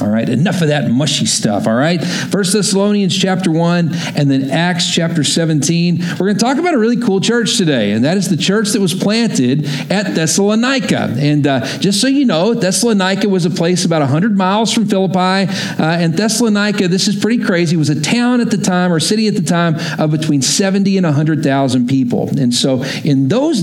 All right, enough of that mushy stuff, all right? First Thessalonians chapter 1 and then Acts chapter 17. We're going to talk about a really cool church today, and that is the church that was planted at Thessalonica. And uh, just so you know, Thessalonica was a place about 100 miles from Philippi, uh, and Thessalonica, this is pretty crazy, was a town at the time or city at the time of between 70 and 100,000 people. And so in those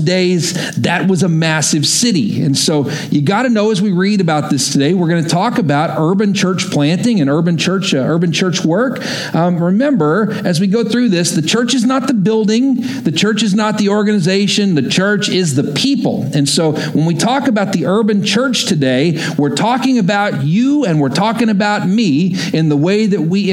days, that was a massive city. And so you got to know as we read about this today, we're going to talk about urban urban church planting and urban church uh, urban church work. Um, remember, as we go through this, the church is not the building, the church is not the organization, the church is the people. And so when we talk about the urban church today, we're talking about you and we're talking about me in the way that we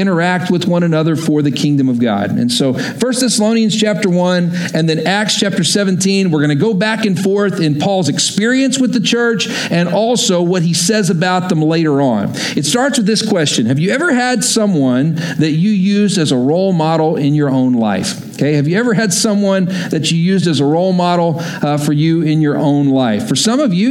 interact with one another for the kingdom of God. And so First Thessalonians chapter 1 and then Acts chapter 17, we're going to go back and forth in Paul's experience with the church and also what he says about them later on. It's it starts with this question Have you ever had someone that you used as a role model in your own life? Okay, have you ever had someone that you used as a role model uh, for you in your own life? For some of you,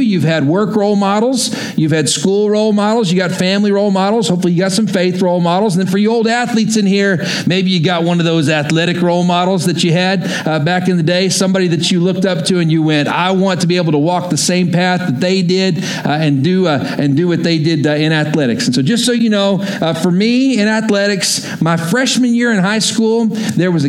you've had work role models, you've had school role models, you got family role models, hopefully, you got some faith role models. And then for you old athletes in here, maybe you got one of those athletic role models that you had uh, back in the day, somebody that you looked up to and you went, I want to be able to walk the same path that they did uh, and, do, uh, and do what they did uh, in athletics. And so, just so you know, uh, for me in athletics, my freshman year in high school, there was a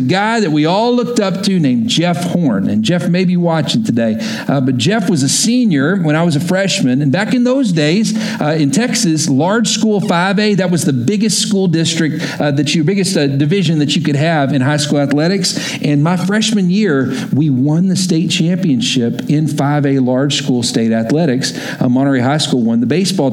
guy that we all looked up to named Jeff Horn. And Jeff may be watching today, uh, but Jeff was a senior when I was a freshman. And back in those days uh, in Texas, large school 5A, that was the biggest school district uh, that you, biggest uh, division that you could have in high school athletics. And my freshman year, we won the state championship in 5A large school state athletics. Uh, Monterey High School won the baseball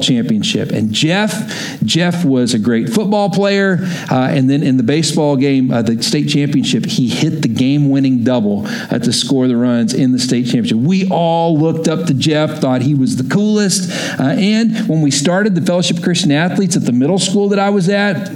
championship. And Jeff, Jeff was a great football player. Uh, and then in the baseball game, the state championship, he hit the game winning double uh, to score the runs in the state championship. We all looked up to Jeff, thought he was the coolest. Uh, and when we started the Fellowship Christian Athletes at the middle school that I was at,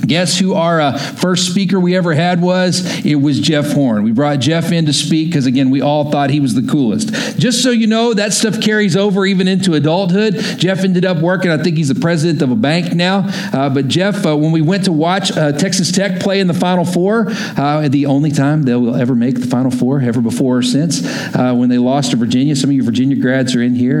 guess who our uh, first speaker we ever had was? It was Jeff Horn. We brought Jeff in to speak because, again, we all thought he was the coolest. Just so you know, that stuff carries over even into adulthood. Jeff ended up working, I think he's the president of a bank now. Uh, but Jeff, uh, when we went to watch uh, Texas Tech play in the Final Four, uh, the only time they will ever make the Final Four, ever before or since, uh, when they lost to Virginia. Some of you Virginia grads are in here,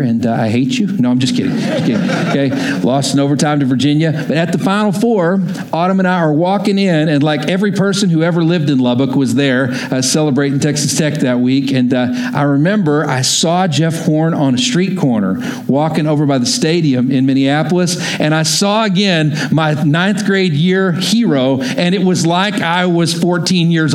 and uh, I hate you. No, I'm just kidding. Just kidding. Okay, lost in overtime to Virginia. But at the Final Four, Autumn and I are walking in, and like every person who ever lived in Lubbock was there uh, celebrating Texas Tech that week. And uh, I remember I saw Jeff Horn on a street corner walking over by the stadium in Minneapolis, and I saw again my ninth grade year hero, and it was like I was 14 years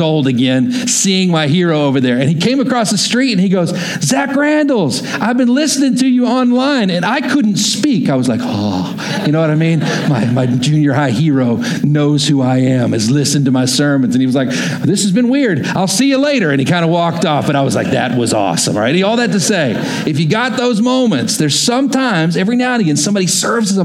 old again, seeing my hero over there. And he came across the street and he goes, Zach Randolph, I've been listening to you online. And I couldn't speak. I was like, oh, you know what I mean? My, my junior high hero knows who I am, has listened to my sermons. And he was like, this has been weird. I'll see you later. And he kind of walked off. And I was like, that was awesome. All right. All that to say, if you got those moments, there's sometimes, every now and again, somebody serves as a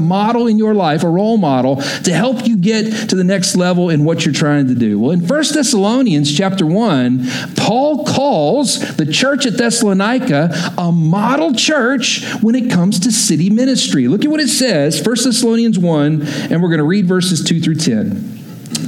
model in your life, a role model, to help you get to the next level in what you're trying to do. Well, in First Thessalonians chapter 1, Paul calls the church at Thessalonica a model church when it comes to city ministry. Look at what it says, 1 Thessalonians 1, and we're going to read verses 2 through 10.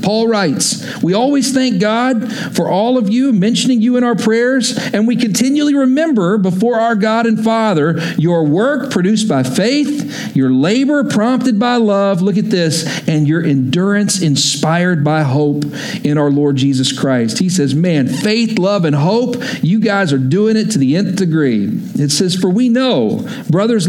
Paul writes, We always thank God for all of you, mentioning you in our prayers, and we continually remember before our God and Father your work produced by faith, your labor prompted by love, look at this, and your endurance inspired by hope in our Lord Jesus Christ. He says, Man, faith, love, and hope, you guys are doing it to the nth degree. It says, For we know, brothers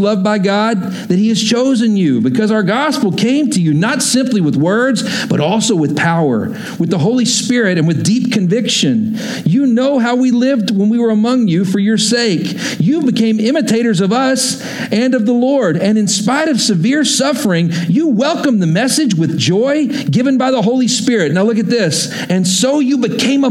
loved by God, that He has chosen you because our gospel came to you not simply with words, but also with power, with the Holy Spirit, and with deep conviction. You know how we lived when we were among you for your sake. You became imitators of us and of the Lord. And in spite of severe suffering, you welcomed the message with joy given by the Holy Spirit. Now look at this. And so you became a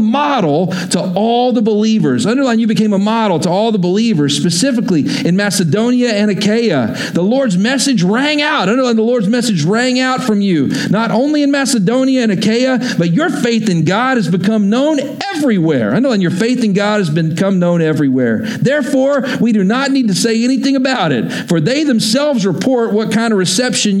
model to all the believers. Underline, you became a model to all the believers, specifically in Macedonia and Achaia. The Lord's message rang out. Underline, the Lord's message rang out from you, not only in Macedonia and Achaia Achaia, but your faith in God has become known everywhere. I know, and your faith in God has become known everywhere. Therefore, we do not need to say anything about it, for they themselves report what kind of reception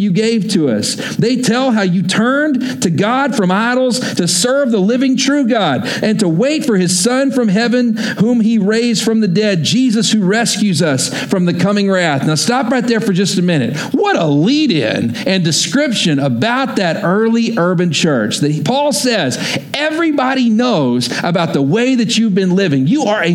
you gave to us. They tell how you turned to God from idols to serve the living true God and to wait for his Son from heaven, whom he raised from the dead, Jesus who rescues us from the coming wrath. Now, stop right there for just a minute. What a lead in and description about that early urban church that Paul says everybody knows about the way that you've been living. You are a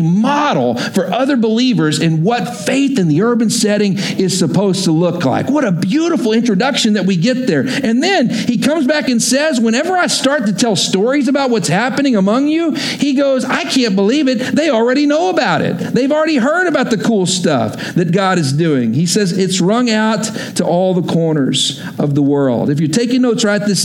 model for other believers in what faith in the urban setting is supposed to look like. What a beautiful introduction that we get there. And then he comes back and says, Whenever I start to tell stories about what's happening among you, he goes, I can't believe it. They already know about it. They've already heard about the cool stuff that God is doing. He says it's rung out to all the corners of the world. If you're taking notes, write this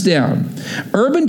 down.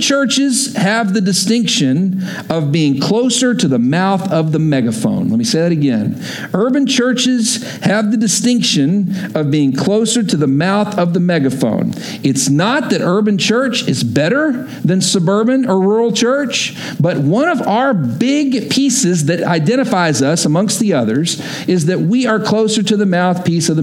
Churches have the distinction of being closer to the mouth of the megaphone. Let me say that again. Urban churches have the distinction of being closer to the mouth of the megaphone. It's not that urban church is better than suburban or rural church, but one of our big pieces that identifies us amongst the others is that we are closer to the mouthpiece of the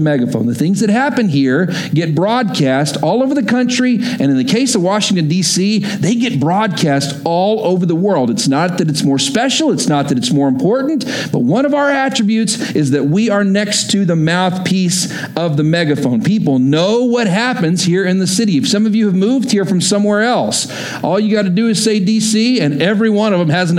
megaphone. The things that happen here get broadcast all over the country, and in the case of Washington, D.C., they get broadcast all over the world. It's not that it's more special, it's not that it's more important, but one of our attributes is that we are next to the mouthpiece of the megaphone. People know what happens here in the city. If some of you have moved here from somewhere else, all you got to do is say DC, and every one of them has an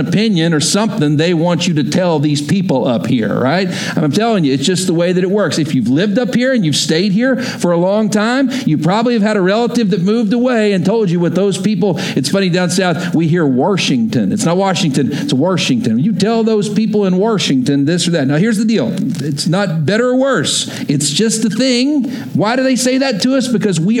opinion or something they want you to tell these people up here, right? I'm telling you, it's just the way that it works. If you've lived up here and you've stayed here for a long time, you probably have had a relative that moved away and told you what those people, it's funny down south, we hear Washington. It's not Washington, it's Washington. You tell those people in Washington this or that. Now, here's the deal it's not better or worse, it's just the thing. Why do they say that to us? Because we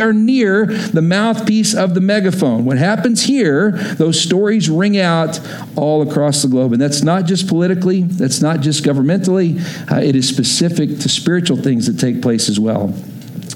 are near the mouthpiece of the megaphone. What happens here, those stories ring out all across the globe. And that's not just politically, that's not just governmentally, uh, it is specific to spiritual things that take place as well.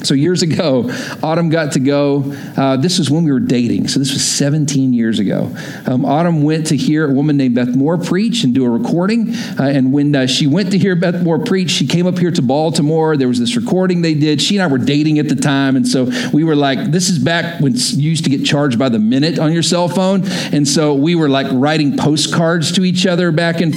So years ago, Autumn got to go. Uh, this was when we were dating, so this was 17 years ago. Um, Autumn went to hear a woman named Beth Moore preach and do a recording. Uh, and when uh, she went to hear Beth Moore preach, she came up here to Baltimore. There was this recording they did. She and I were dating at the time, and so we were like, "This is back when you used to get charged by the minute on your cell phone," and so we were like writing postcards to each other back and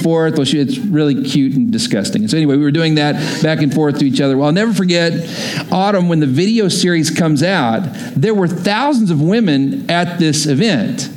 forth. Well, she, it's really cute and disgusting. And so anyway, we were doing that back and forth to each other. Well, I'll never forget Autumn when the video series comes out, there were thousands of women at this event.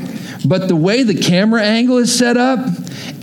But the way the camera angle is set up,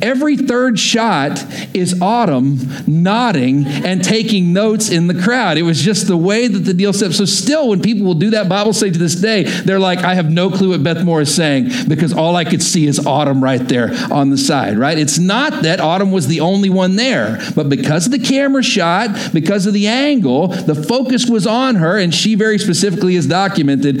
Every third shot is Autumn nodding and taking notes in the crowd. It was just the way that the deal set. So, still, when people will do that Bible study to this day, they're like, I have no clue what Beth Moore is saying because all I could see is Autumn right there on the side, right? It's not that Autumn was the only one there, but because of the camera shot, because of the angle, the focus was on her, and she very specifically is documented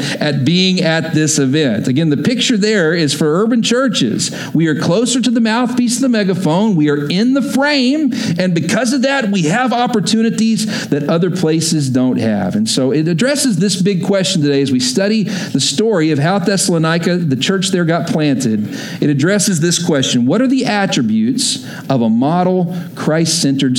at being at this event. Again, the picture there is for urban churches. We are closer to the mouthpiece of the megaphone. We are in the frame. And because of that, we have opportunities that other places don't have. And so it addresses this big question today as we study the story of how Thessalonica, the church there, got planted. It addresses this question What are the attributes of a model Christ centered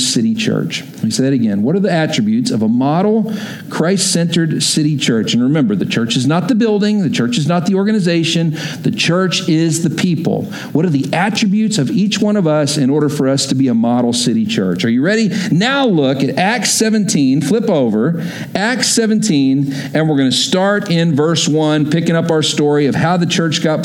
city church? Let me say that again. What are the attributes of a model Christ centered city church? And remember, the church is not the building, the church is not the organization, the church is the people. What are the attributes of each one of us in order for us to be a model city church. Are you ready? Now look at Acts 17. Flip over. Acts 17, and we're going to start in verse 1, picking up our story of how the church got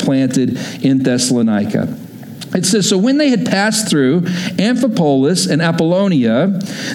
planted in Thessalonica. It says, So when they had passed through Amphipolis and Apollonia,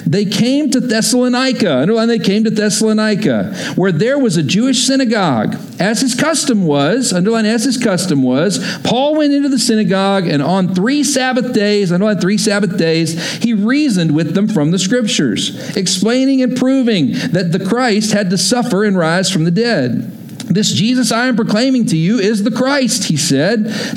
they came to Thessalonica. Underline, they came to Thessalonica, where there was a Jewish synagogue. As his custom was, underline, as his custom was, Paul went into the synagogue, and on three Sabbath days, underline, three Sabbath days, he reasoned with them from the scriptures, explaining and proving that the Christ had to suffer and rise from the dead. This Jesus I am proclaiming to you is the Christ, he said.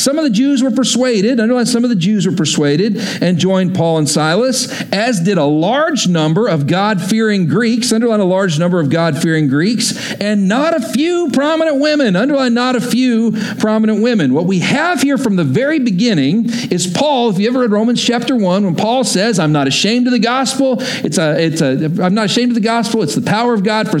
Some of the Jews were persuaded, underline some of the Jews were persuaded and joined Paul and Silas, as did a large number of God fearing Greeks, underline a large number of God fearing Greeks, and not a few prominent women, underline not a few prominent women. What we have here from the very beginning is Paul, if you ever read Romans chapter 1, when Paul says, I'm not ashamed of the gospel, it's a, it's a, I'm not ashamed of the gospel, it's the power of God for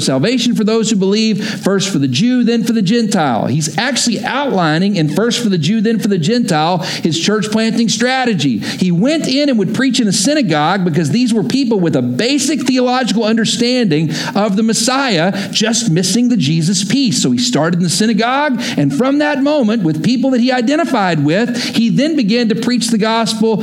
salvation for those who believe, first for the Jew then for the Gentile. He's actually outlining in first for the Jew, then for the Gentile, his church planting strategy. He went in and would preach in a synagogue because these were people with a basic theological understanding of the Messiah, just missing the Jesus piece. So he started in the synagogue, and from that moment, with people that he identified with, he then began to preach the gospel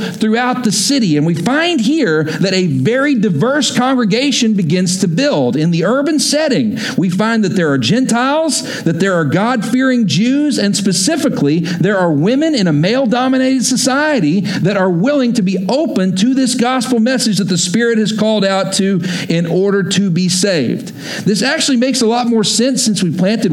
throughout the city. And we find here that a very diverse congregation begins to build. In the urban setting, we find that there are Gentiles, that there are God fearing Jews, and specifically, there are women in a male dominated society that are willing to be open to this gospel message that the Spirit has called out to in order to be saved. This actually makes a lot more sense since we planted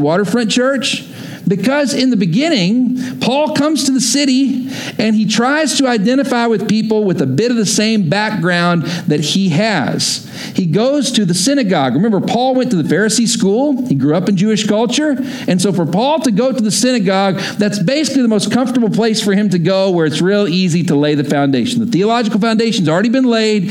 Waterfront Church. Because in the beginning, Paul comes to the city and he tries to identify with people with a bit of the same background that he has. He goes to the synagogue. Remember, Paul went to the Pharisee school, he grew up in Jewish culture. And so for Paul to go to the synagogue, that's basically the most comfortable place for him to go where it's real easy to lay the foundation. The theological foundation's already been laid.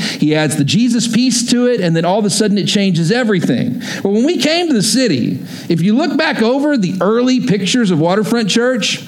He adds the Jesus piece to it, and then all of a sudden it changes everything. But when we came to the city, if you look back over the early pictures of Waterfront Church,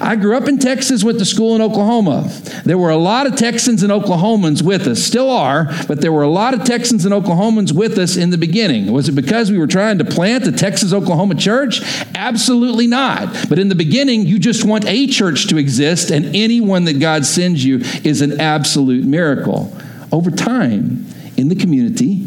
I grew up in Texas, went to school in Oklahoma. There were a lot of Texans and Oklahomans with us, still are, but there were a lot of Texans and Oklahomans with us in the beginning. Was it because we were trying to plant a Texas Oklahoma church? Absolutely not. But in the beginning, you just want a church to exist, and anyone that God sends you is an absolute miracle. Over time, in the community,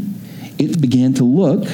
it began to look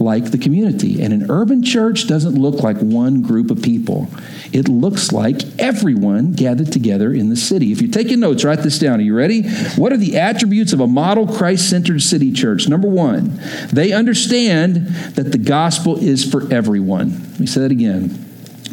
like the community. And an urban church doesn't look like one group of people. It looks like everyone gathered together in the city. If you're taking notes, write this down. Are you ready? What are the attributes of a model Christ centered city church? Number one, they understand that the gospel is for everyone. Let me say that again.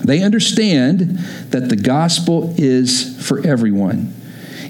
They understand that the gospel is for everyone.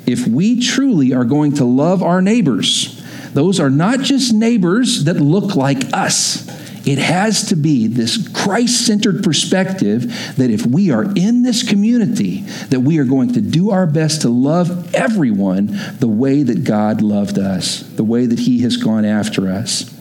If we truly are going to love our neighbors, those are not just neighbors that look like us. It has to be this Christ centered perspective that if we are in this community, that we are going to do our best to love everyone the way that God loved us, the way that He has gone after us.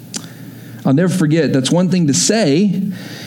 I'll never forget, that's one thing to say,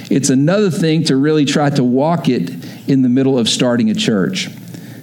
it's another thing to really try to walk it in the middle of starting a church.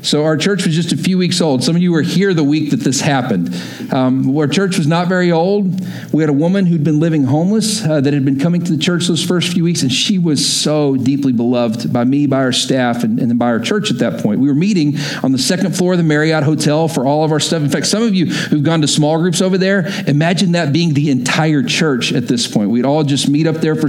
So our church was just a few weeks old. Some of you were here the week that this happened. Um, our church was not very old. We had a woman who'd been living homeless uh, that had been coming to the church those first few weeks, and she was so deeply beloved by me, by our staff, and, and by our church at that point. We were meeting on the second floor of the Marriott Hotel for all of our stuff. In fact, some of you who've gone to small groups over there, imagine that being the entire church at this point. We'd all just meet up there for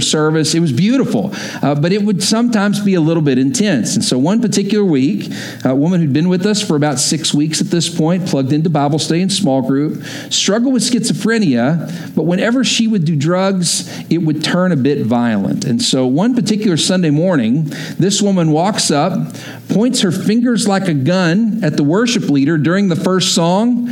service. It was beautiful, uh, but it would sometimes be a little bit intense. And so one particular week, a woman who who'd been with us for about six weeks at this point, plugged into Bible study and small group, struggled with schizophrenia, but whenever she would do drugs, it would turn a bit violent. And so one particular Sunday morning, this woman walks up, points her fingers like a gun at the worship leader during the first song,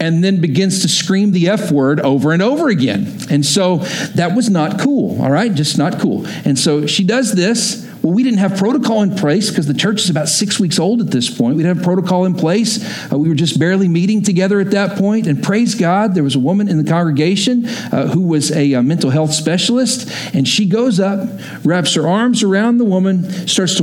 and then begins to scream the F word over and over again. And so that was not cool, all right? Just not cool. And so she does this. Well, we didn't have protocol in place because the church is about six weeks old at this point. We didn't have protocol in place. Uh, we were just barely meeting together at that point. And praise God, there was a woman in the congregation uh, who was a, a, uh, mental health specialist. And she goes up, wraps her arms around the woman, starts to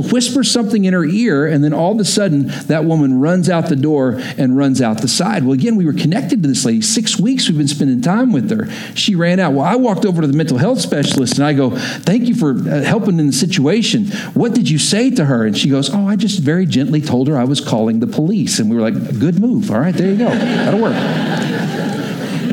whisper something in her ear. And then all of a sudden, that woman runs out the door and runs out the side. Well, again, we were connected to this lady. Six weeks we've been spending time with her. She ran out. Well, I walked over to the mental health specialist and I go, Thank you for uh, helping in the situation. What did you say to her? And she goes, Oh, I just very gently told her I was calling the police. And we were like, Good move. All right, there you go. That'll work.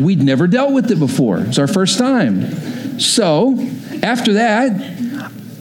We'd never dealt with it before. It was our first time. So after that,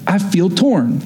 I feel torn.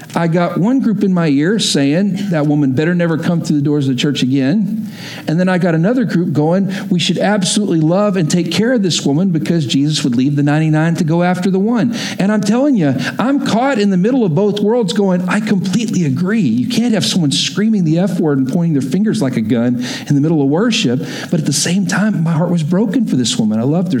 I got one group in my ear saying that woman better never come through the doors of the church again. And then I got another group going, we should absolutely love and take care of this woman because Jesus would leave the 99 to go after the one. And I'm telling you, I'm caught in the middle of both worlds going, I completely agree. You can't have someone screaming the F word and pointing their fingers like a gun in the middle of worship. But at the same time, my heart was broken for this woman. I loved her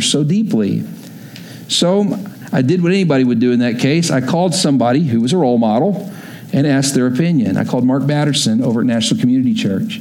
so deeply. So I did what anybody would do in that case. I called somebody who was a role model and asked their opinion. I called Mark Batterson over at National Community Church.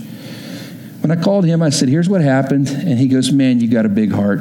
When I called him, I said, Here's what happened. And he goes, Man, you got a big heart.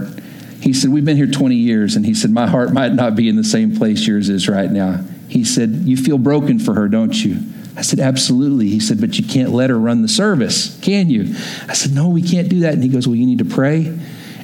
He said, We've been here 20 years. And he said, My heart might not be in the same place yours is right now. He said, You feel broken for her, don't you? I said, Absolutely. He said, But you can't let her run the service, can you? I said, No, we can't do that. And he goes, Well, you need to pray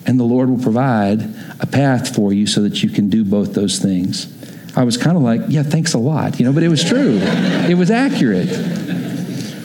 and the Lord will provide a path for you so that you can do both those things. I was kind of like, yeah, thanks a lot, you know, but it was true. it was accurate.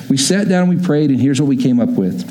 We sat down, we prayed, and here's what we came up with.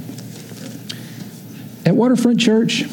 At Waterfront Church,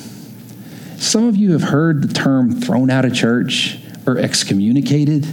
some of you have heard the term thrown out of church or excommunicated.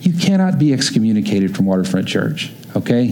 You cannot be excommunicated from Waterfront Church, okay?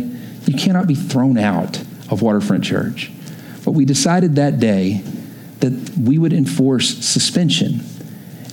You cannot be thrown out of Waterfront Church. But we decided that day that we would enforce suspension.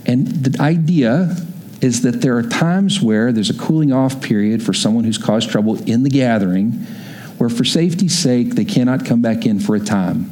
And the idea is that there are times where there's a cooling off period for someone who's caused trouble in the gathering, where for safety's sake, they cannot come back in for a time.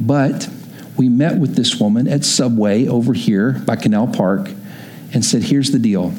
But we met with this woman at Subway over here by Canal Park and said, Here's the deal.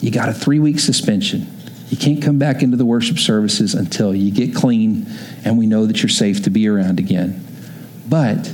You got a three week suspension. You can't come back into the worship services until you get clean and we know that you're safe to be around again. But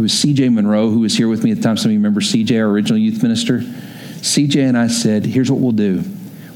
it was CJ Monroe who was here with me at the time. Some of you remember CJ, our original youth minister. CJ and I said, Here's what we'll do.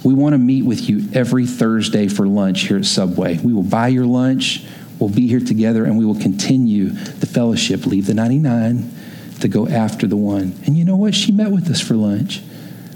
We want to meet with you every Thursday for lunch here at Subway. We will buy your lunch. We'll be here together and we will continue the fellowship. Leave the 99 to go after the one. And you know what? She met with us for lunch.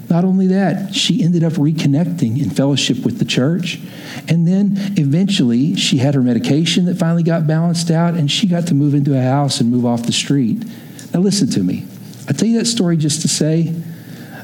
Not only that, she ended up reconnecting in fellowship with the church. And then eventually she had her medication that finally got balanced out and she got to move into a house and move off the street. Now, listen to me. I tell you that story just to say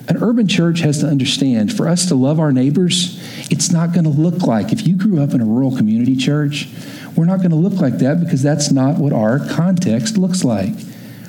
an urban church has to understand for us to love our neighbors, it's not going to look like if you grew up in a rural community church, we're not going to look like that because that's not what our context looks like.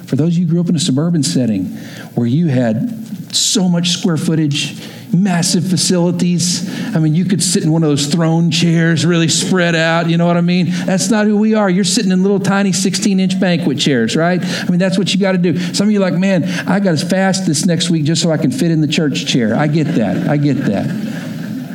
For those of you who grew up in a suburban setting where you had so much square footage, massive facilities. I mean, you could sit in one of those throne chairs, really spread out. You know what I mean? That's not who we are. You're sitting in little tiny 16 inch banquet chairs, right? I mean, that's what you got to do. Some of you like, man, I got to fast this next week just so I can fit in the church chair. I get that. I get that.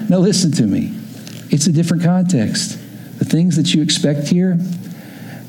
Now, listen to me. It's a different context. The things that you expect here,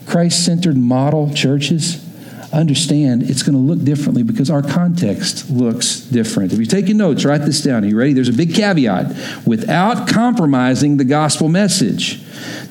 Christ centered model churches, understand it's going to look differently because our context looks different. If you're taking notes, write this down. Are you ready? There's a big caveat. Without compromising the gospel message,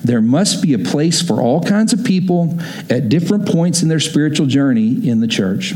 there must be a place for all kinds of people at different points in their spiritual journey in the church.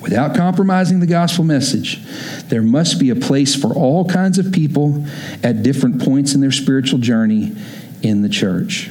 Without compromising the gospel message, there must be a place for all kinds of people at different points in their spiritual journey in the church.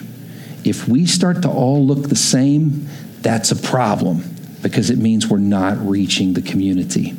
If we start to all look the same, that's a problem because it means we're not reaching the community.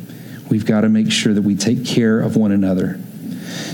We've got to make sure that we take care of one another.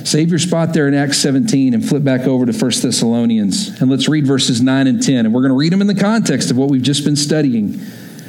Save your spot there in Acts 17 and flip back over to 1 Thessalonians. And let's read verses 9 and 10. And we're going to read them in the context of what we've just been studying.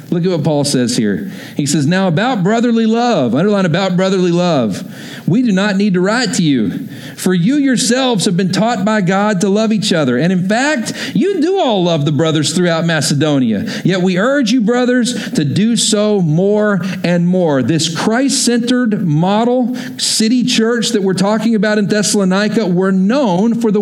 Look at what Paul says here. He says, Now about brotherly love, underline about brotherly love. We do not need to write to you, for you yourselves have been taught by God to love each other. And in fact, you do all love the brothers throughout Macedonia. Yet we urge you, brothers, to do so more and more. This Christ centered model city church that we're talking about in Thessalonica were known for the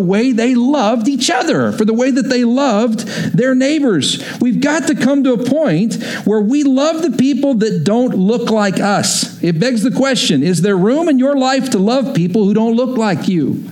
way they loved each other, for the way that they loved their neighbors. We've got to come to a point where we love the people that don't look like us. It begs the question is there room in your life to love people who don't look like you?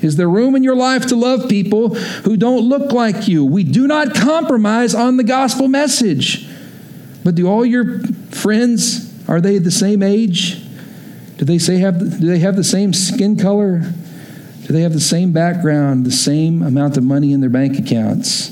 Is there room in your life to love people who don't look like you? We do not compromise on the gospel message. But do all your friends are they the same age? Do they say have do they have the same skin color? Do they have the same background, the same amount of money in their bank accounts?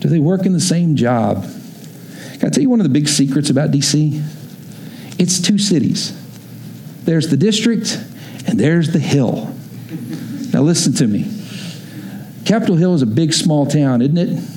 Do they work in the same job? Can I tell you one of the big secrets about DC? It's two cities. There's the district and there's the hill. Now, listen to me. Capitol Hill is a big, small town, isn't it?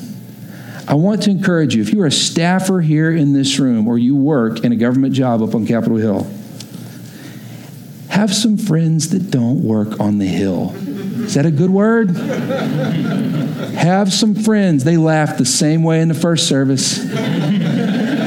I want to encourage you if you're a staffer here in this room or you work in a government job up on Capitol Hill, have some friends that don't work on the Hill. Is that a good word? have some friends. They laughed the same way in the first service.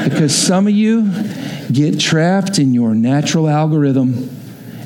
because some of you get trapped in your natural algorithm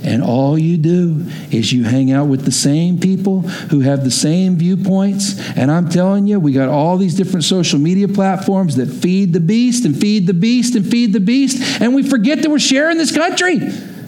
and all you do is you hang out with the same people who have the same viewpoints. And I'm telling you, we got all these different social media platforms that feed the beast and feed the beast and feed the beast. And we forget that we're sharing this country,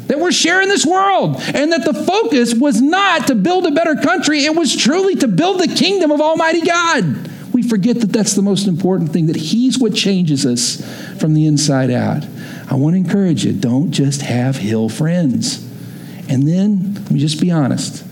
that we're sharing this world, and that the focus was not to build a better country, it was truly to build the kingdom of Almighty God. We forget that that's the most important thing, that He's what changes us from the inside out. I want to encourage you don't just have hill friends. And then, let me just be honest.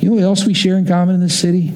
You know what else we share in common in this city?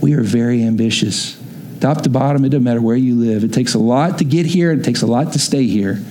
We are very ambitious. Top to bottom, it doesn't matter where you live. It takes a lot to get here, it takes a lot to stay here.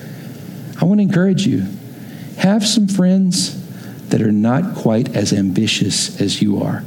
I want to encourage you have some friends that are not quite as ambitious as you are.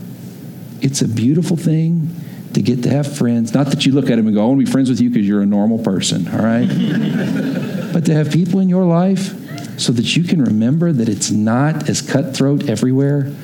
It's a beautiful thing to get to have friends. Not that you look at them and go, I want to be friends with you because you're a normal person, all right? but to have people in your life so that you can remember that it's not as cutthroat everywhere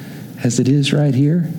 as it is right here.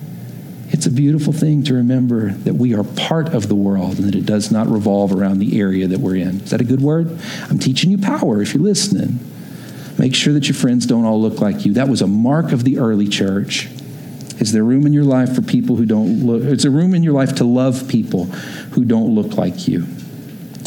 It's a beautiful thing to remember that we are part of the world and that it does not revolve around the area that we're in. Is that a good word? I'm teaching you power if you're listening. Make sure that your friends don't all look like you. That was a mark of the early church. Is there room in your life for people who don't look? Is there room in your life to love people who don't look like you?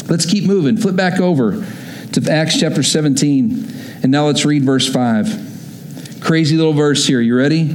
Let's keep moving. Flip back over to Acts chapter 17. And now let's read verse 5. Crazy little verse here. You ready?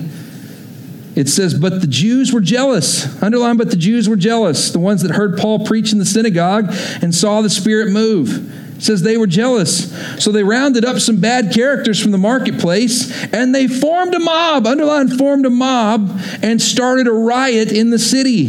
It says, But the Jews were jealous. Underline, but the Jews were jealous. The ones that heard Paul preach in the synagogue and saw the Spirit move says they were jealous. So they rounded up some bad characters from the marketplace and they formed a mob, underline formed a mob, and started a riot in the city.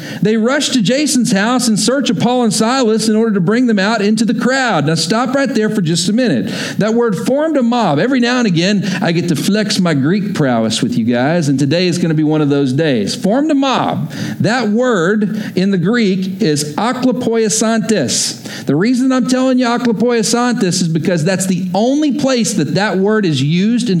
They rushed to Jason's house in search of Paul and Silas in order to bring them out into the crowd. Now stop right there for just a minute. That word formed a mob. Every now and again, I get to flex my Greek prowess with you guys, and today is going to be one of those days. Formed a mob. That word in the Greek is aklapoiasantes. The reason I'm telling you aklapoiasantes Poisantis is because that's the only place that that word is used in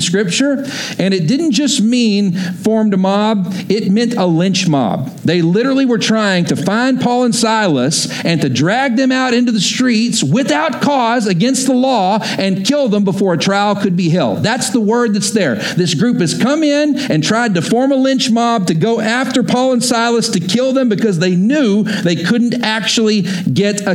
Scripture. And it didn't just mean formed a mob, it meant a lynch mob. They literally were trying to find Paul and Silas and to drag them out into the streets without cause against the law and kill them before a trial could be held. That's the word that's there. This group has come in and tried to form a lynch mob to go after Paul and Silas to kill them because they knew they couldn't actually get a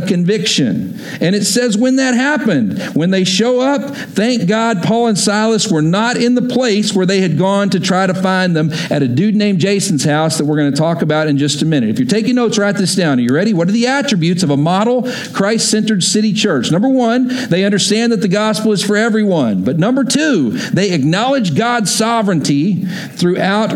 conviction. And it says, when that happened. When they show up, thank God Paul and Silas were not in the place where they had gone to try to find them at a dude named Jason's house that we're going to talk about in just a minute. If you're taking notes, write this down. Are you ready? What are the attributes of a model Christ centered city church? Number one, they understand that the gospel is for everyone. But number two, they acknowledge God's sovereignty throughout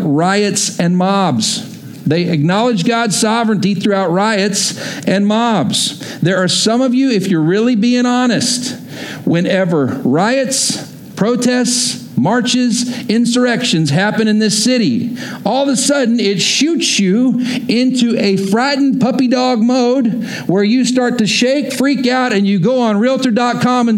riots and mobs. They acknowledge God's sovereignty throughout riots and mobs. There are some of you, if you're really being honest, whenever riots, protests, marches, insurrections happen in this city. All of a sudden, it shoots you into a frightened puppy dog mode where you start to shake, freak out, and you go on Realtor.com and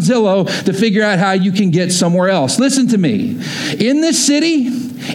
Zillow to figure out how you can get somewhere else. Listen to me. In this city,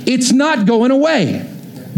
it's not going away.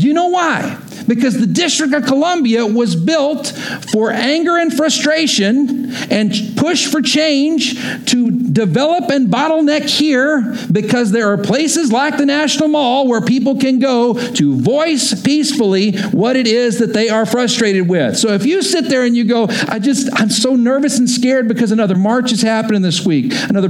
Do you know why? Because the District of Columbia was built for anger and frustration and push for change to develop and bottleneck here because there are places like the National Mall where people can go to voice peacefully what it is that they are frustrated with. So if you sit there and you go, I just, I'm so nervous and scared because another march is happening this week, another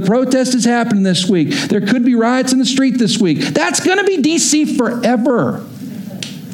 protest is happening this week, there could be riots in the street this week, that's going to be DC forever.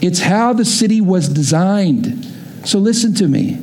It's how the city was designed. So listen to me.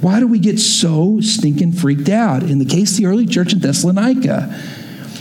Why do we get so stinking freaked out? In the case of the early church in Thessalonica,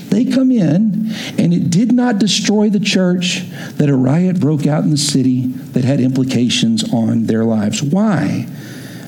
they come in, and it did not destroy the church that a riot broke out in the city that had implications on their lives. Why?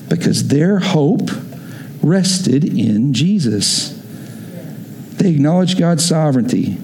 Because their hope rested in Jesus. They acknowledged God's sovereignty,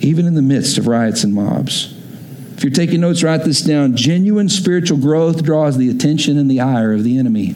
even in the midst of riots and mobs. If you're taking notes, write this down. Genuine spiritual growth draws the attention and the ire of the enemy.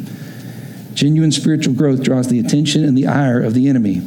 Genuine spiritual growth draws the attention and the ire of the enemy.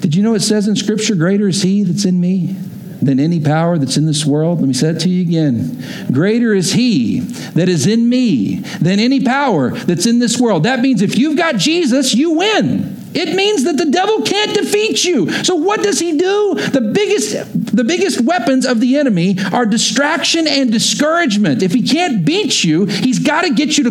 Did you know it says in Scripture, Greater is He that's in me than any power that's in this world? Let me say it to you again. Greater is He that is in me than any power that's in this world. That means if you've got Jesus, you win. It means that the devil can't defeat you. So what does he do? The biggest the biggest weapons of the enemy are distraction and discouragement. If he can't beat you, he's got to get you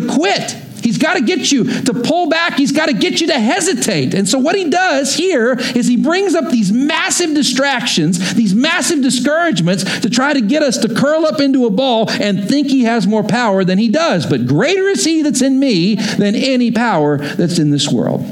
to quit. He's got to get you to pull back. He's got to get you to hesitate. And so, what he does here is he brings up these massive distractions, these massive discouragements to try to get us to curl up into a ball and think he has more power than he does. But greater is he that's in me than any power that's in this world.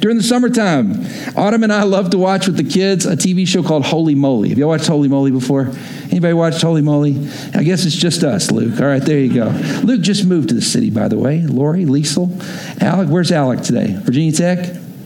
During the summertime, Autumn and I love to watch with the kids a TV show called Holey Moley. Have y'all watched Holey Moley before? Anybody watched Holey Moley? I guess it's just us, Luke. All right, there you go. Luke just moved to the city, by the way. Lori, Liesel, Alec. Where's Alec today? Virginia Tech?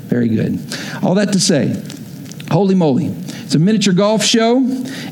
Very good. All that to say, Holey Moley. It's a miniature golf show,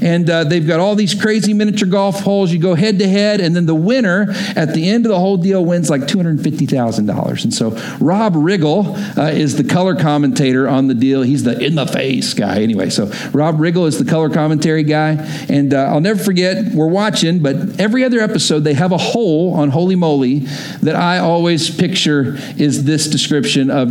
and uh, they've got all these crazy miniature golf holes. You go head to head, and then the winner at the end of the whole deal wins like $250,000. And so Rob Riggle uh, is the color commentator on the deal. He's the in the face guy. Anyway, so Rob Riggle is the color commentary guy. And uh, I'll never forget, we're watching, but every other episode, they have a hole on Holey Moley that I always picture is this description of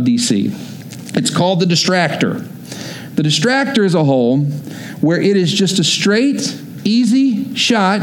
DC. It's called the distractor. The distractor is a hole where it is just a straight, easy shot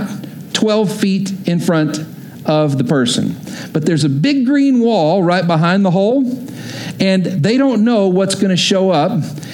12 feet in front of the person. But there's a big green wall right behind the hole, and they don't know what's going to show up.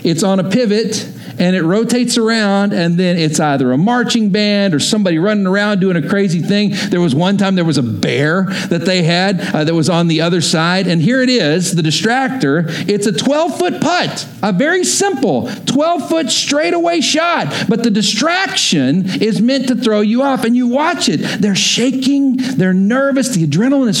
It's on a pivot and it rotates around, and then it's either a marching band or somebody running around doing a crazy thing. There was one time there was a bear that they had uh, that was on the other side, and here it is, the distractor. It's a 12 foot putt, a very simple 12 foot straightaway shot, but the distraction is meant to throw you off, and you watch it. They're shaking, they're nervous, the adrenaline is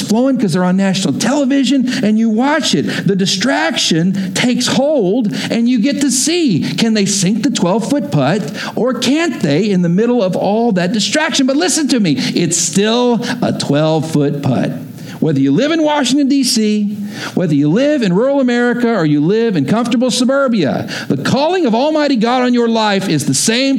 flowing because they're on national television, and you watch it. The distraction takes hold, and you get to see can they sink the 12 foot putt or can't they in the middle of all that distraction? But listen to me, it's still a 12 foot putt. Whether you live in Washington, D.C., whether you live in rural America or you live in comfortable suburbia, the calling of Almighty God on your life is the same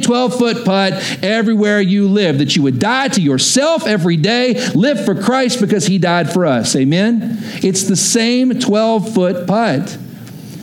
12 foot putt everywhere you live, that you would die to yourself every day, live for Christ because He died for us. Amen? It's the same 12 foot putt.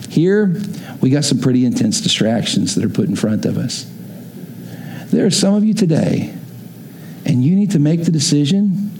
Here, we got some pretty intense distractions that are put in front of us. There are some of you today, and you need to make the decision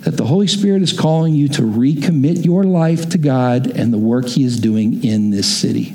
that the Holy Spirit is calling you to recommit your life to God and the work He is doing in this city.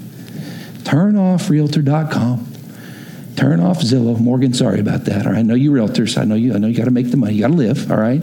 Turn off Realtor.com. Turn off Zillow. Morgan, sorry about that. All right, I know you realtors. I know you. I know you got to make the money. You got to live. All right,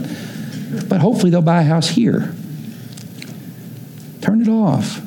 but hopefully they'll buy a house here. Turn it off.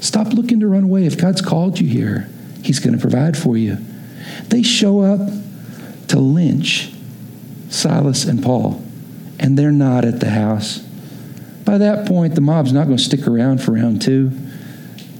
Stop looking to run away. If God's called you here, He's going to provide for you. They show up to lynch Silas and Paul, and they're not at the house. By that point, the mob's not going to stick around for round two.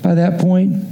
By that point,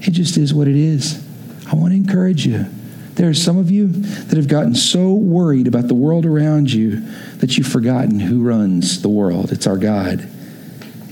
it just is what it is. I want to encourage you. There are some of you that have gotten so worried about the world around you that you've forgotten who runs the world. It's our God.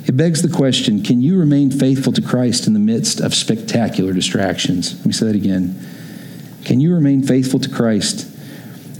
It begs the question can you remain faithful to Christ in the midst of spectacular distractions? Let me say that again. Can you remain faithful to Christ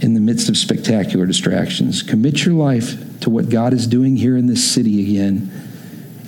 in the midst of spectacular distractions? Commit your life to what God is doing here in this city again,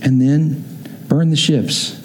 and then burn the ships.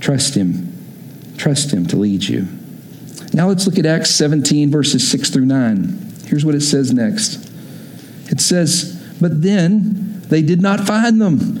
Trust Him. Trust Him to lead you. Now let's look at Acts 17, verses 6 through 9. Here's what it says next it says, But then they did not find them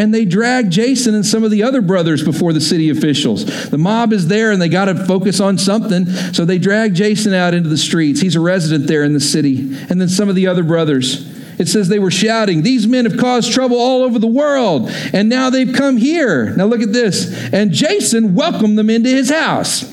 and they drag Jason and some of the other brothers before the city officials. The mob is there and they got to focus on something, so they drag Jason out into the streets. He's a resident there in the city, and then some of the other brothers. It says they were shouting, These men have caused trouble all over the world, and now they've come here. Now look at this. And Jason welcomed them into his house.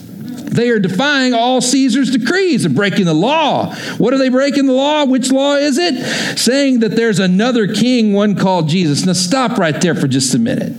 They are defying all Caesar's decrees and breaking the law. What are they breaking the law? Which law is it? Saying that there's another king, one called Jesus. Now, stop right there for just a minute.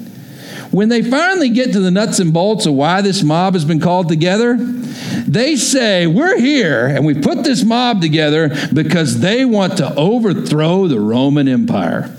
When they finally get to the nuts and bolts of why this mob has been called together, They say, We're here and we put this mob together because they want to overthrow the Roman Empire.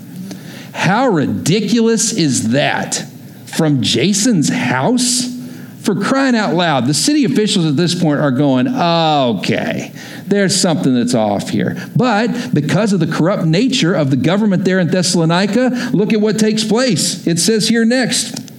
How ridiculous is that? From Jason's house? For crying out loud, the city officials at this point are going, okay, there's something that's off here. But because of the corrupt nature of the government there in Thessalonica, look at what takes place. It says here next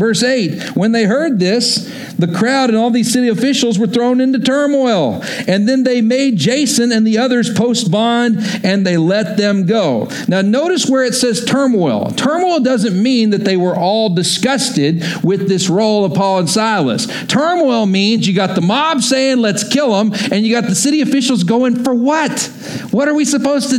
Verse 8 When they heard this, the crowd and all these city officials were thrown into turmoil. And then they made Jason and the others post bond and they let them go. Now, notice where it says turmoil. Turmoil doesn't mean that they were all disgusted with this role of Paul and Silas. Turmoil means you got the mob saying, let's kill them, and you got the city officials going, for what? What are we supposed to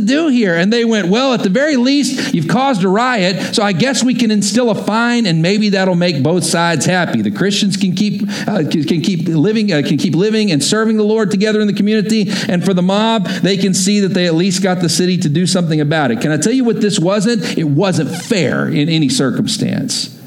do here? And they went, well, at the very least, you've caused a riot, so I guess we can instill a fine and maybe that'll make both sides happy. The Christians can keep uh, can keep living uh, can keep living and serving the Lord together in the community, and for the mob, they can see that they at least got the city to do something about it. Can I tell you what this wasn't? It wasn't fair in any circumstance.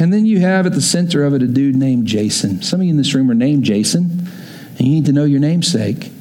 And then you have at the center of it a dude named Jason. Some of you in this room are named Jason, and you need to know your namesake.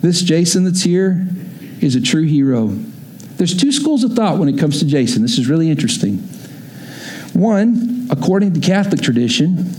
This Jason that's here is a true hero. There's two schools of thought when it comes to Jason. This is really interesting. One, according to Catholic tradition,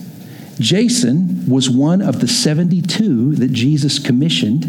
Jason was one of the 72 that Jesus commissioned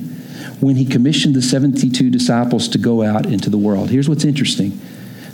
when he commissioned the 72 disciples to go out into the world. Here's what's interesting.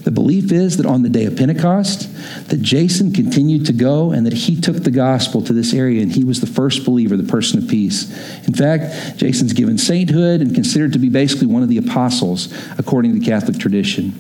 The belief is that on the day of Pentecost, that Jason continued to go and that he took the gospel to this area and he was the first believer, the person of peace. In fact, Jason's given sainthood and considered to be basically one of the apostles according to Catholic tradition.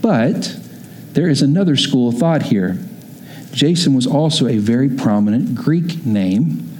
But there is another school of thought here. Jason was also a very prominent Greek name,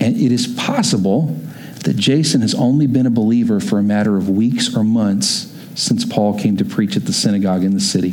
and it is possible that Jason has only been a believer for a matter of weeks or months since Paul came to preach at the synagogue in the city.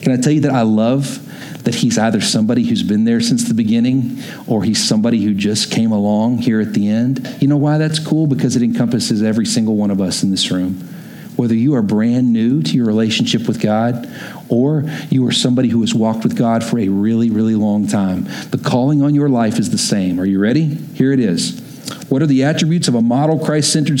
Can I tell you that I love that he's either somebody who's been there since the beginning or he's somebody who just came along here at the end? You know why that's cool? Because it encompasses every single one of us in this room whether you are brand new to your relationship with God or you are somebody who has walked with God for a really, really long time, the calling on your life is the same. Are you ready? Here it is. What are the attributes of a model Christ centered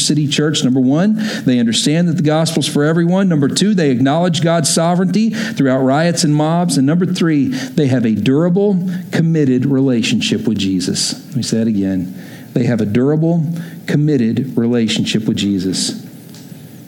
city church? Number one, they understand that the gospel is for everyone. Number two, they acknowledge God's sovereignty throughout riots and mobs. And number three, they have a durable, committed relationship with Jesus. Let me say that again. They have a durable, committed relationship with Jesus.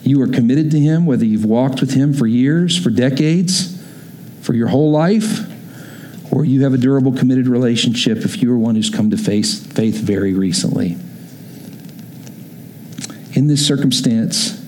You are committed to Him, whether you've walked with Him for years, for decades, for your whole life, or you have a durable, committed relationship if you are one who's come to face faith very recently. In this circumstance,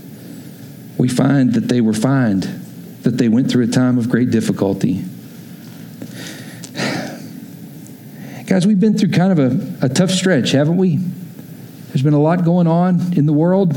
we find that they were fined, that they went through a time of great difficulty. Guys, we've been through kind of a, a tough stretch, haven't we? There's been a lot going on in the world.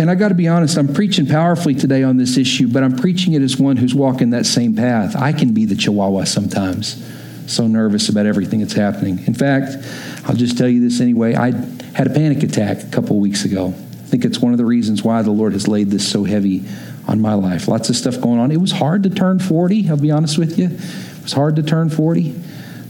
And I got to be honest, I'm preaching powerfully today on this issue, but I'm preaching it as one who's walking that same path. I can be the chihuahua sometimes, so nervous about everything that's happening. In fact, I'll just tell you this anyway. I had a panic attack a couple weeks ago. I think it's one of the reasons why the Lord has laid this so heavy on my life. Lots of stuff going on. It was hard to turn 40, I'll be honest with you. It was hard to turn 40.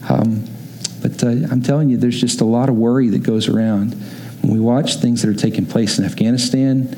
Um, but uh, I'm telling you, there's just a lot of worry that goes around. When we watch things that are taking place in Afghanistan,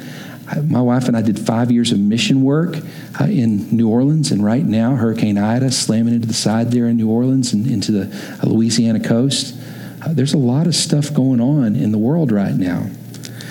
my wife and I did five years of mission work uh, in New Orleans, and right now, Hurricane Ida slamming into the side there in New Orleans and into the uh, Louisiana coast. Uh, there's a lot of stuff going on in the world right now.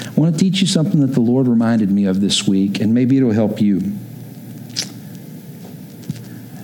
I want to teach you something that the Lord reminded me of this week, and maybe it'll help you.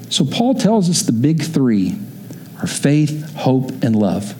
So, Paul tells us the big three are faith, hope, and love.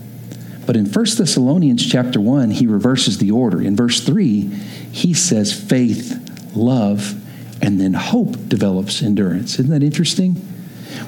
But in 1 Thessalonians chapter 1, he reverses the order. In verse 3, he says faith, love, and then hope develops endurance. Isn't that interesting?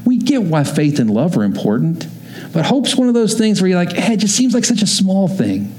We get why faith and love are important, but hope's one of those things where you're like, hey, it just seems like such a small thing.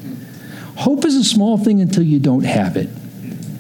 Hope is a small thing until you don't have it.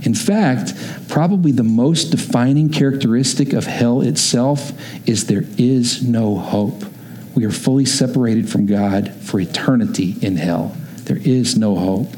In fact, probably the most defining characteristic of hell itself is there is no hope we are fully separated from God for eternity in hell. There is no hope.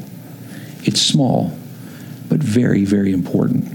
It's small, but very, very important.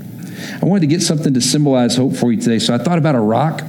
I wanted to get something to symbolize hope for you today, so I thought about a rock.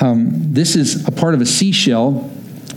Um, this is a part of a seashell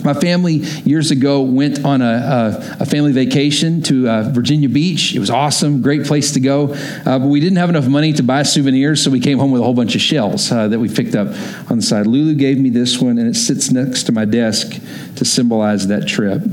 My family years ago went on a, a, a family vacation to uh, Virginia Beach. It was awesome, great place to go. Uh, but we didn't have enough money to buy souvenirs, so we came home with a whole bunch of shells uh, that we picked up on the side. Lulu gave me this one, and it sits next to my desk to symbolize that trip.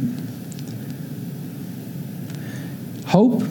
Hope,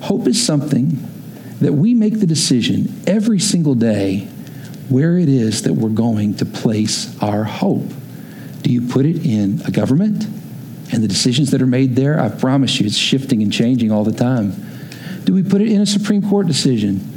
hope is something that we make the decision every single day where it is that we're going to place our hope. Do you put it in a government and the decisions that are made there? I promise you, it's shifting and changing all the time. Do we put it in a Supreme Court decision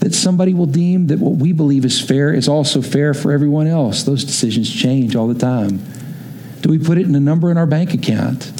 that somebody will deem that what we believe is fair is also fair for everyone else? Those decisions change all the time. Do we put it in a number in our bank account?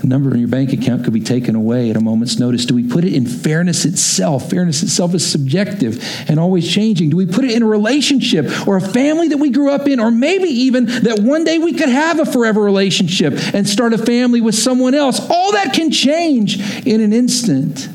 The number in your bank account could be taken away at a moment's notice. Do we put it in fairness itself? Fairness itself is subjective and always changing. Do we put it in a relationship or a family that we grew up in, or maybe even that one day we could have a forever relationship and start a family with someone else? All that can change in an instant.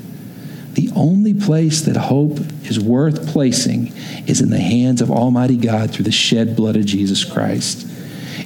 The only place that hope is worth placing is in the hands of Almighty God through the shed blood of Jesus Christ.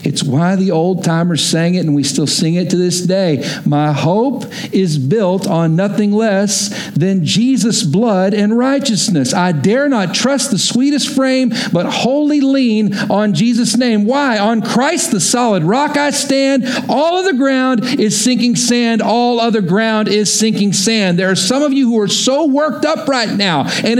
It's why the old timers sang it and we still sing it to this day. My hope is built on nothing less than Jesus' blood and righteousness. I dare not trust the sweetest frame, but wholly lean on Jesus' name. Why? On Christ, the solid rock I stand. All of the ground is sinking sand. All other ground is sinking sand. There are some of you who are so worked up right now, and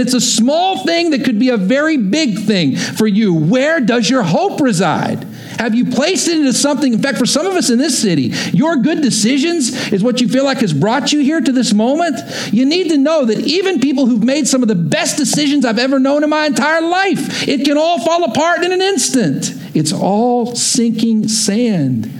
it's a small thing that could be a very big thing for you. Where does your hope reside? Have you placed it into something? In fact, for some of us in this city, your good decisions is what you feel like has brought you here to this moment. You need to know that even people who've made some of the best decisions I've ever known in my entire life, it can all fall apart in an instant. It's all sinking sand.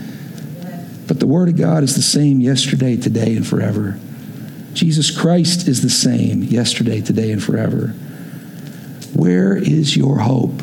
But the Word of God is the same yesterday, today, and forever. Jesus Christ is the same yesterday, today, and forever. Where is your hope?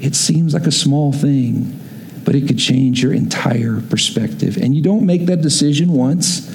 It seems like a small thing, but it could change your entire perspective. And you don't make that decision once,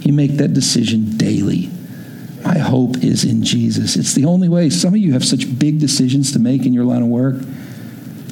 you make that decision daily. My hope is in Jesus. It's the only way. Some of you have such big decisions to make in your line of work.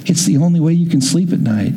It's the only way you can sleep at night.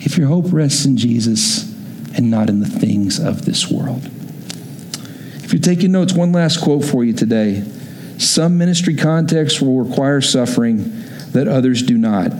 If your hope rests in Jesus and not in the things of this world. If you're taking notes, one last quote for you today. Some ministry contexts will require suffering that others do not.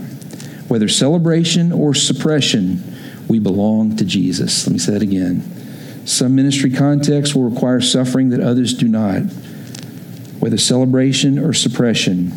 Whether celebration or suppression, we belong to Jesus. Let me say that again. Some ministry contexts will require suffering that others do not. Whether celebration or suppression,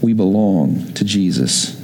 we belong to Jesus.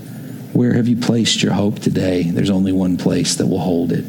Where have you placed your hope today? There's only one place that will hold it.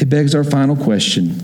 It begs our final question.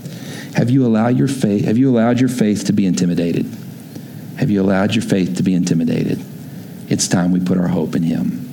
Have you allowed your faith have you allowed your faith to be intimidated? Have you allowed your faith to be intimidated? it's time we put our hope in Him.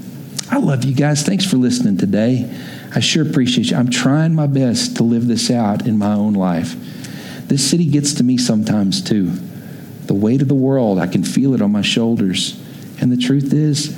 I love you guys. Thanks for listening today. I sure appreciate you. I'm trying my best to live this out in my own life. This city gets to me sometimes too. The weight of the world, I can feel it on my shoulders. And the truth is,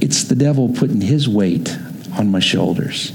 it's the devil putting his weight on my shoulders.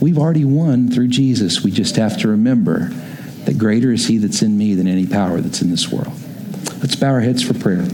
We've already won through Jesus. We just have to remember that greater is he that's in me than any power that's in this world. Let's bow our heads for prayer.